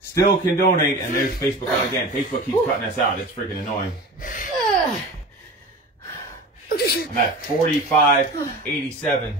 Still can donate, and there's Facebook on again. Facebook keeps cutting us out. It's freaking annoying. I'm at 45.87.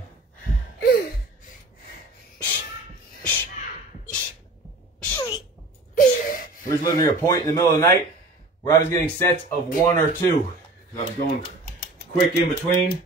We was living near a point in the middle of the night where I was getting sets of one or two. Because I was going quick in between.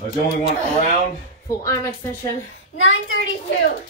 I was the only one around. Full arm extension. 932.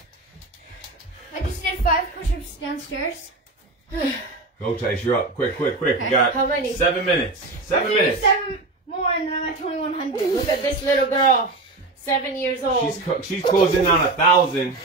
I just did five push-ups downstairs. Go, Tice, you're up. Quick, quick, quick. We got How many? seven minutes. Seven I minutes. Seven more and then I'm at 2100. Look at this little girl. Seven years old. She's co- she's closing on a thousand.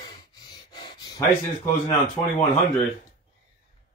Tyson's closing on twenty one hundred.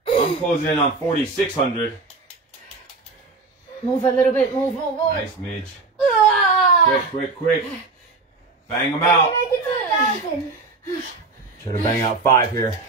I'm closing in on forty six hundred. Move a little bit. Move, move, move. Nice, Midge. Ah! Quick, quick, quick. Bang them out. did I to thousand? Try to bang out five here.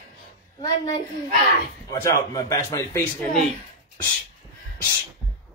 995. Watch out! I'm gonna bash my face in your knee. Shh, shh,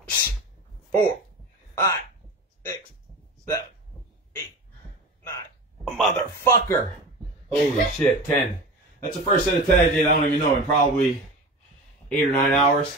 shh. Four, five, six, seven, eight, nine. A motherfucker! Holy shit! Ten. That's the first set of ten I did. I don't even know in probably eight or nine hours.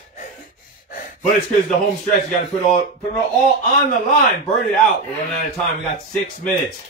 But it's because the home stretch. You got to put all put it all on the line. Burn it out. We're running out of time. We got six minutes.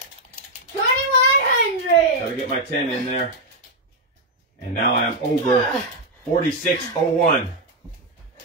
2100. Gotta get my 10 in there. And now I'm over 46.01.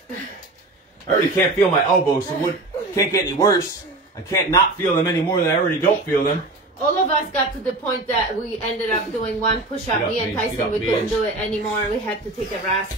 I already can't feel my elbows, so it can't get any worse. I can't not feel them any more than I already don't feel them. All of us got to the point that we ended up doing one push up. Me and Tyson, up, we couldn't do it anymore. We had to take a rest.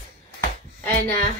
And uh,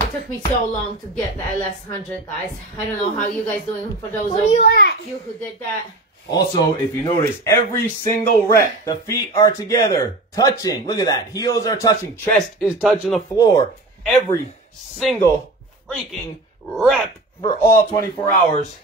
it took me so long to get the last hundred, guys. I don't know how you guys doing for those What of you at? you who did that. Also, if you notice, every single rep, the feet are together, touching. Look at that. Heels are touching. Chest is touching the floor. Every single freaking rep for all 24 hours.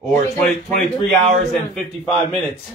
Or 20, 23 hours and 55 minutes.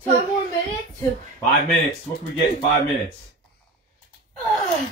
Five more minutes. Five minutes. What can we get in five minutes?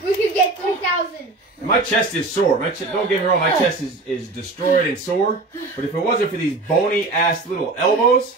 We could get 3000. My chest is sore. My chest, don't get me wrong, my chest is, is destroyed and sore. But if it wasn't for these bony ass little elbows,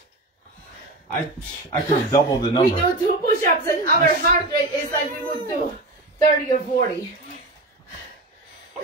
I I could have doubled the number. We do two push ups, and our heart rate is like we would do 30 or 40.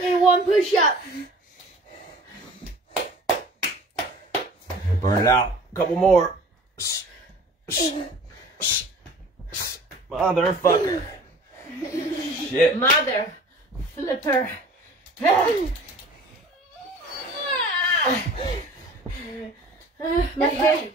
And one push-up. Burn it out. A couple more. Motherfucker. Shit. Mother flipper. My head.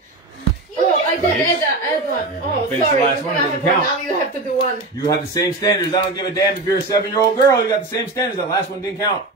Oh, I did Nice. add, add one. Oh, Finish the sorry. one, have doesn't one. count. Now you have to do one. You have the same standards. I don't give a damn if you're a seven year old girl. You got the same standards. That last one didn't count.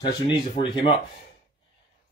Touch your knees before you came up.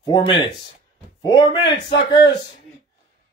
Four minutes. Four minutes, suckers.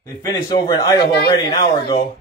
They finished over in Idaho already an hour ago.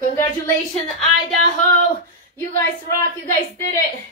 Congratulations, Idaho. You guys rock. You guys did it.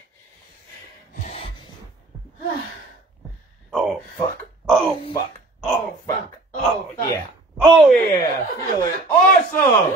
Oh fuck. Oh fuck. Oh fuck. Oh, Oh fuck. yeah. Oh yeah. Feeling awesome.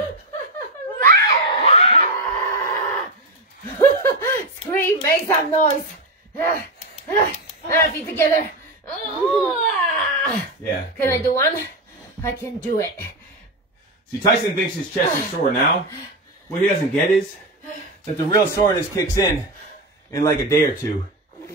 Scream, make some noise. Feet together. Ah. Yeah. Can I do one? I can do it. See, Tyson thinks his chest is sore now. What he doesn't get is that the real soreness kicks in in like a day or two.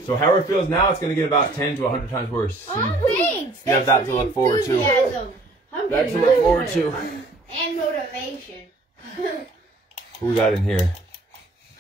So however it feels now, it's gonna get about 10 to 100 times worse. See, Thanks. You have that to look forward to. Enthusiasm I'm That's to look forward to. and motivation. Who we got in here?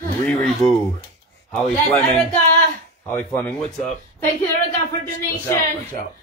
Riri Boo. Holly That's Fleming. Erica. Holly Fleming, what's up? Thank you, Erica, for Watch out, donation. watch out.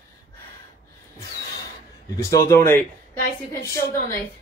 You can still donate. Guys, you can still donate.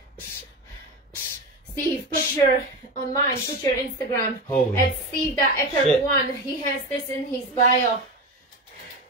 Steve, put your on mine. Put your Instagram Holy at Steve shit. Eckert one. He has this in his bio.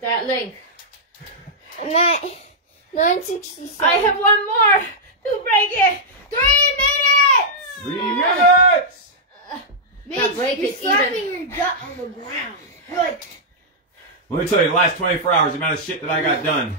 That link. And that 967. I have one more to break it. three minutes. Three minutes! Uh, Mitch, break you're it slapping your gut on the ground. You're like, Let me tell you, the last 24 hours, the amount of shit that I got done.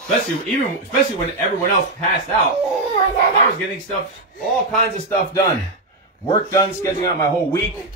Especially even especially when everyone else passed out. I was getting stuff, all kinds of stuff done. Work done, scheduling out my whole week,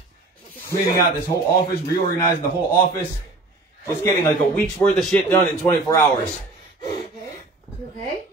cleaning out this whole office, reorganizing the whole office. Just getting like a week's worth of shit done in 24 hours. Okay. Okay.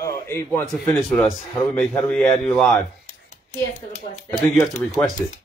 Oh, Abe wants to finish with us. How do we make? How do we add you live? He has to request it. I think you have to request it.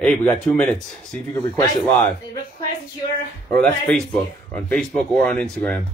Abe, we got two minutes. See if you can request it live. Request your. Or that's Facebook. here. On Facebook or on Instagram.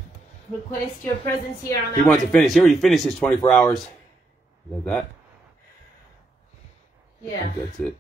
Request your presence here on He our- wants to finish. He already finished his 24 hours. Is that that? I Yeah. think that's it.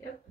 Yep.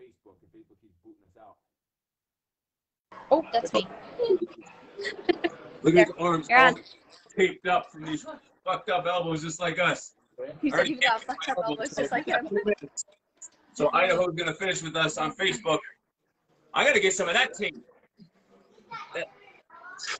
Facebook. Facebook keeps booting us out. Oh, that's me. Look at his arms all taped up from these fucked up elbows, just like us. He said he got fucked up elbows just like him. So Idaho's gonna finish with us on Facebook. I gotta get some of that tape.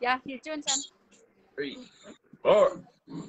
Yeah, he's doing some. Three, four,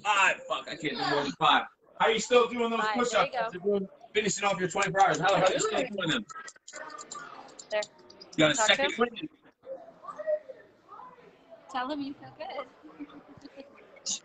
five. Fuck, I can't do more than five. How are you still doing those push-ups? there you go. doing- Finishing off your 24 hours. How the hell are you still doing them? There. You got a Talk to second him. win? Tell him you feel good. It's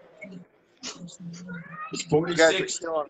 You guys are 46. still on.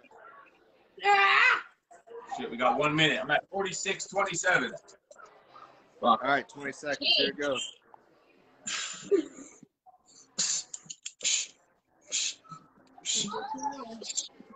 Shit, we got one minute. I'm at 46, 27. All right, 20 seconds. Here it goes.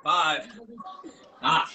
Five. Ah.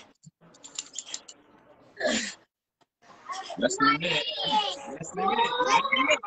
Less than a minute. Less than a minute. Less than a minute.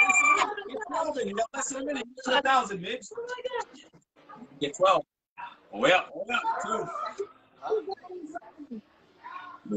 Get 12 in. You got less than a minute. Get 2,000, Mitch. Get 12. Way up. Way up. Two.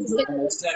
Almost set.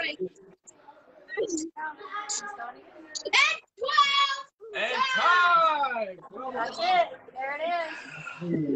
And time. That's it. There it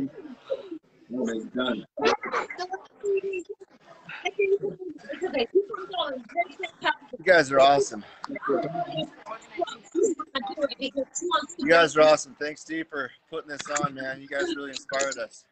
is. Almost done. You guys are awesome. You guys are awesome. Thanks, Steve, for putting this on, man. You guys really inspired us.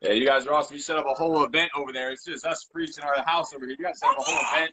Yeah, you guys are awesome. You set up a whole event over there. It's just us preaching our house over here. You guys set up a whole event.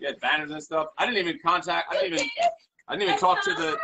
You had banners and stuff. I didn't even contact. I didn't even. I didn't even talk to the.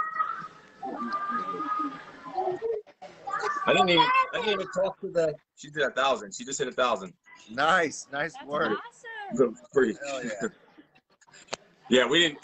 I didn't even. I didn't even talk to the. She did a thousand. She just hit a thousand. Nice, nice That's work. awesome. Pretty. Hell yeah. Yeah, we didn't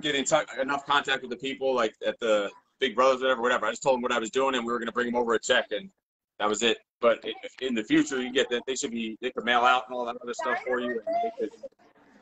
get in touch enough contact with the people like at the Big Brothers, whatever, whatever. I just told them what I was doing, and we were gonna bring them over a check, and that was it. But in the future, you get that they should be they could mail out and all that other stuff for you, and they could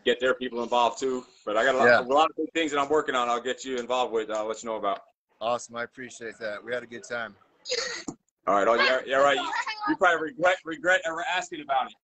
get their people involved too. But I got a lot, Yeah. a lot of big things that I'm working on. I'll get you involved with. I'll let you know about. Awesome. I appreciate that. We had a good time. All right. Oh, yeah, yeah, right. You, you probably regret regret ever asking about it.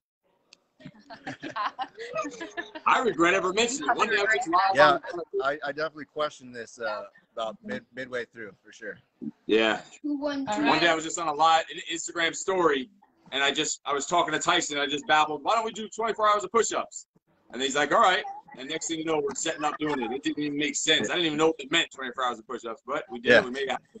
I regret ever mentioning it. One day I was just live Yeah. I, I definitely questioned this uh, about mid, midway through for sure. Yeah. Who? One day I was just on a live an Instagram story, and I just I was talking to Tyson. I just babbled, "Why don't we do 24 hours of push-ups?" And he's like, "All right." And next thing you know, we're setting up doing it. It didn't even make sense. I didn't even know what it meant 24 hours of push-ups, but we did. Yeah. We made it. happen.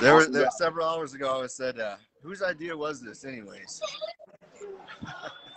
There were there, several hours ago. I said, uh, "Whose idea was this, anyways?"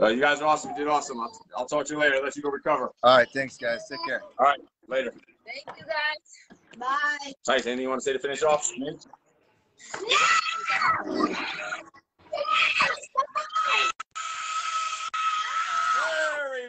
Uh, you guys are awesome. You did awesome. I'll, I'll talk to you later. Let you go recover. All right, thanks, guys. Take care. All right. Later. Thank you guys. Bye. Tyson, anything you want to say to finish off? Very,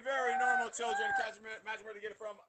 very normal children. Imagine where to get it from.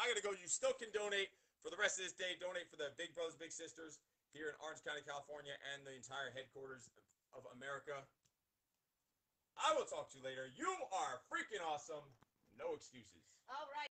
I gotta go. You still can donate for the rest of this day. Donate for the Big Brothers Big Sisters here in Orange County, California, and the entire headquarters of America. I will talk to you later. You are freaking awesome. No excuses. All right.